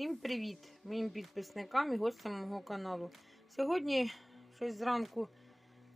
Всім привіт моїм підписникам і гостям мого каналу. Сьогодні щось зранку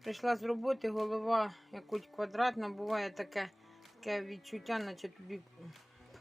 прийшла з роботи, голова якось квадратна, буває таке, таке відчуття, наче тобі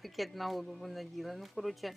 пакет на голову наділи. Ну, коротше,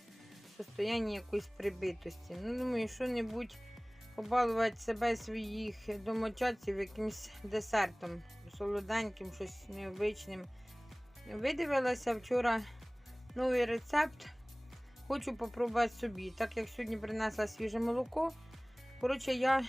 состояння якоїсь прибитості. Ну, думаю, що-небудь побалувати себе своїх домочадців якимось десертом, солоденьким, щось необичним. Видивилася вчора новий рецепт. Хочу попробувати собі. Так як сьогодні принесла свіже молоко. Коротше, я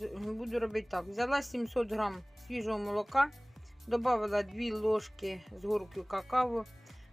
е, буду робити так. Взяла 700 грам свіжого молока, додала 2 ложки з горкою какао,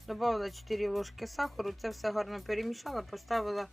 додала 4 ложки сахару. Це все гарно перемішала, поставила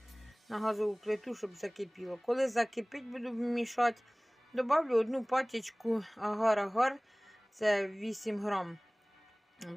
на газову плиту, щоб закипіло. Коли закипить, буду мішати, додавлю одну пачечку агар-агар, це 8 грам.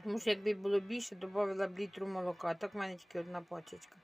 Тому що якби було більше, додавала б літру молока. Так в мене тільки одна пачечка.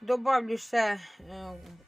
Добавлю ще е,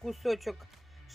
кусочок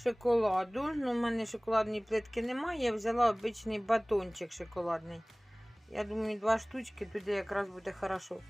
шоколаду. Ну, У мене шоколадної плитки немає. Я взяла обичний батончик шоколадний. Я думаю, два штучки туди якраз буде хорошо.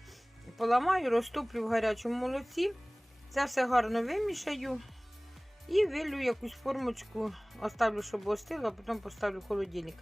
Поламаю, розтоплю в гарячому молоці. Це все гарно вимішаю. І вилю якусь формочку, оставлю, щоб остило, а потім поставлю в холодильник.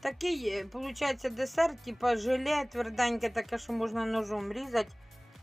Такий, виходить, десерт, типа желе, тверденьке, таке, що можна ножом різати.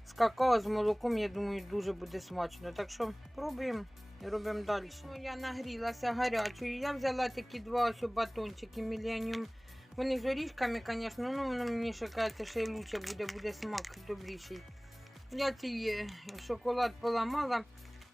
З какао, з молоком, я думаю, дуже буде смачно. Так що пробуємо і робимо далі. Ну, я нагрілася гарячою. Я взяла такі два ось батончики Millennium. Вони з орішками, звісно, ну воно мені ще кажеться, ще й лучше буде, буде смак добріший. Я цей е, шоколад поламала,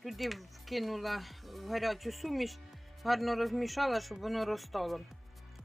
туди вкинула в гарячу суміш, гарно розмішала, щоб воно розтало.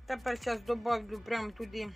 Тепер зараз додавлю прямо туди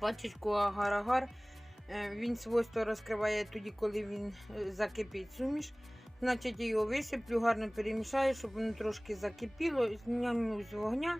пачечку агар-агар. Е, Він свойство розкриває тоді, коли він е, закипить суміш. Значить, я його висиплю, гарно перемішаю, щоб воно трошки закипіло. Зніму з вогня,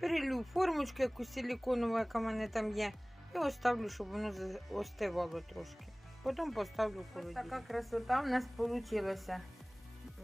перелю формочку, якусь силіконову, яка в мене там є. І оставлю, щоб воно остивало трошки. Потім поставлю в холодильник. Така красота в нас вийшла.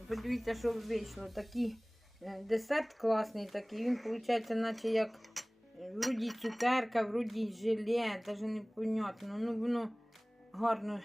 Подивіться, що вийшло. Такий е, десерт класний такий. Він виходить, наче як е, вроді цукерка, вроді желе, навіть непонятно. Ну воно гарно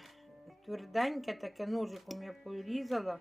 тверденьке, таке ножиком я порізала.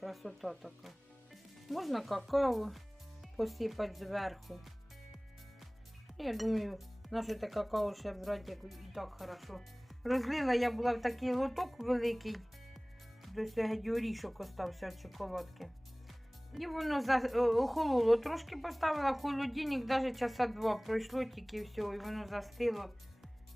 Красота така. Можна какао посипати зверху. Я думаю, наше те какао ще брати і так хорошо. Розлила я була в такий лоток великий. До сьогодні орішок остався від шоколадки. І воно е, охололо. Трошки поставила холодильник, навіть часа два пройшло тільки все, і воно застило.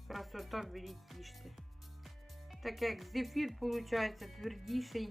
Красота, беріть їжте. Так як зефір, виходить, твердіший,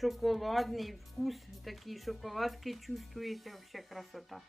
шоколадний вкус, такий шоколадки чувствується, взагалі красота.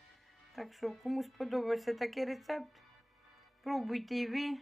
Так що, кому сподобався такий рецепт, пробуйте і ви.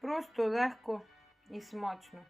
Просто легко і смачно.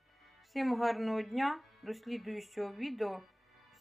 Всім гарного дня, до слідуючого відео.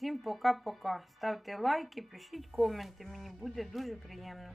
Всім пока-пока. Ставте лайки, пишіть коменти, мені буде дуже приємно.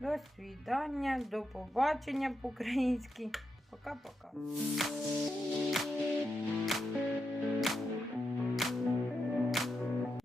До свідання, до побачення по-українськи. Пока-пока.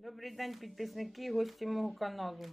Добрий день, підписники і гості мого каналу.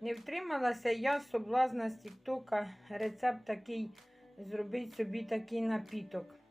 Не втрималася я соблазна з Тіктока рецепт такий зробити собі такий напіток.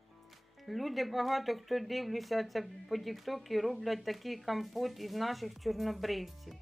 Люди багато хто дивлюся це по Тіктокі, роблять такий компот із наших чорнобривців.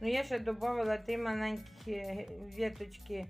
Ну, я ще додавала три маленькі е, віточки,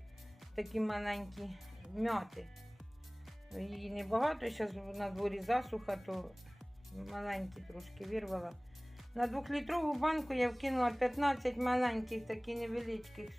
такі маленькі м'яти. Її небагато, зараз на дворі засуха, то маленькі трошки вирвала. На двохлітрову банку я вкинула 15 маленьких таких невеличких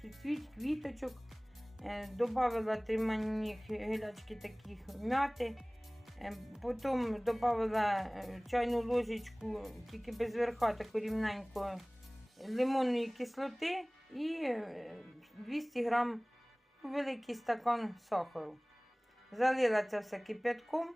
квіточок. Е, Добавила три маленьких гілячки таких м'яти. Е, Потім додала чайну ложечку, тільки без верха таку рівненько лимонної кислоти і е, 200 грам великий стакан сахару. Залила це все кипятком.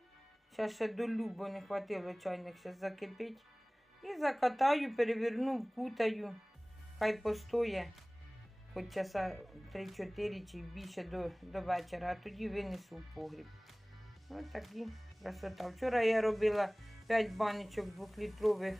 Зараз ще долю, бо не хватило чайних, зараз закипить. І закатаю, переверну, вкутаю. Хай постоє хоч часа 3-4 чи більше до, до вечора, а тоді винесу в погріб. Ось такі красота. Вчора я робила 5 баночок 2-літрових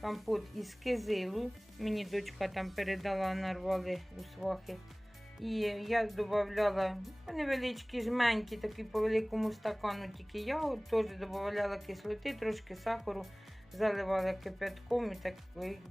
компот із кизилу. Мені дочка там передала, нарвали у свахи. І я додавала невеличкі жменькі, такі по великому стакану, тільки ягод, теж додавала кислоти, трошки сахару, заливала кипятком і так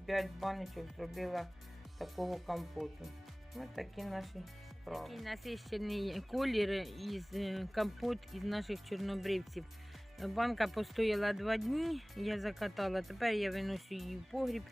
5 баночок зробила такого компоту. Ось такі наші справи. Такий насищений колір із е, компот із наших чорнобривців. Банка постояла два дні, я закатала, тепер я виношу її в погріб.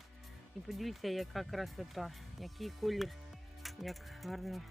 І подивіться, яка красота, який колір, як гарно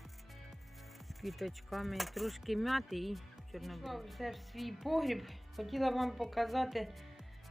з квіточками. Трошки м'яти і чорнобривці. Все в свій погріб. Хотіла вам показати,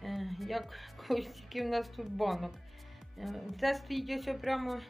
е, як ось тільки в нас тут банок. Е, Це стоїть ось прямо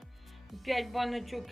5 баночок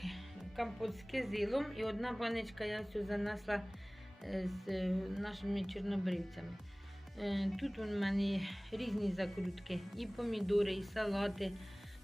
компот з кизилом і одна баночка я ось занесла е, з нашими чорнобривцями. Е, Тут у мене різні закрутки, і помідори, і салати.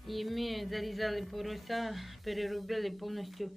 І ми зарізали порося, переробили повністю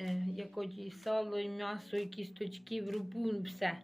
е, як от і сало, і м'ясо, і кісточки, в рубун, все.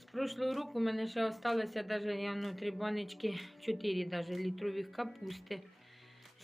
З прошлого року в мене ще залишилося даже явно три баночки, чотири даже літрових капусти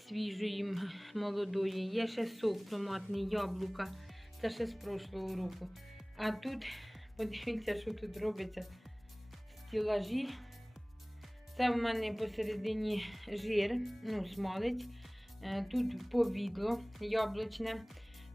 свіжої, молодої. Є ще сок томатний, яблука. Це ще з прошлого року. А тут, подивіться, що тут робиться. Стілажі. Це в мене посередині жир, ну, смалець. Е, Тут повідло яблучне.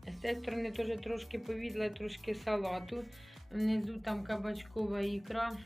З цієї сторони теж трошки повідла, трошки салату. Внизу там кабачкова ікра.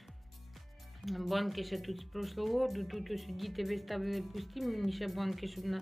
Банки ще тут з прошлого року. Тут ось діти виставили пусті мені ще банки, щоб на,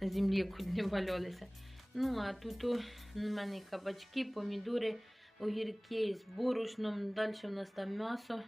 на землі хоч не валялися. Ну, а тут у мене кабачки, помідори, огірки з борошном. Далі у нас там м'ясо.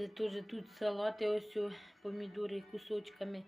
Е, Теж тут салати, ось помідори кусочками.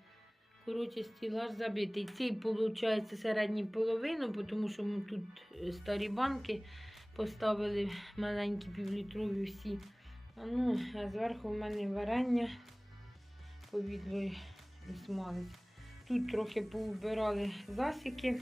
Коротше, стілаж забитий. Цей, виходить, середню половину, тому що ми тут е, старі банки поставили маленькі півлітрові всі. А ну, а зверху в мене варення повідло і смалець. Тут трохи поубирали засіки.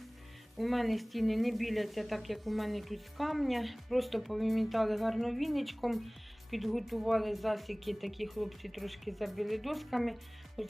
У мене стіни не біляться, так як у мене тут з камня. Просто повимітали гарно віничком, підготували засіки, такі хлопці трошки забили досками.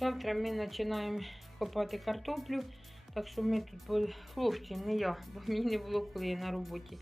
Завтра ми починаємо копати картоплю. Так що ми тут, хлопці, не я, бо мені не було коли я на роботі.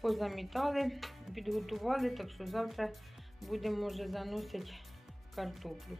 Позамітали, підготували, так що завтра будемо вже заносити картоплю.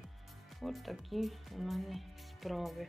От такі у мене справи.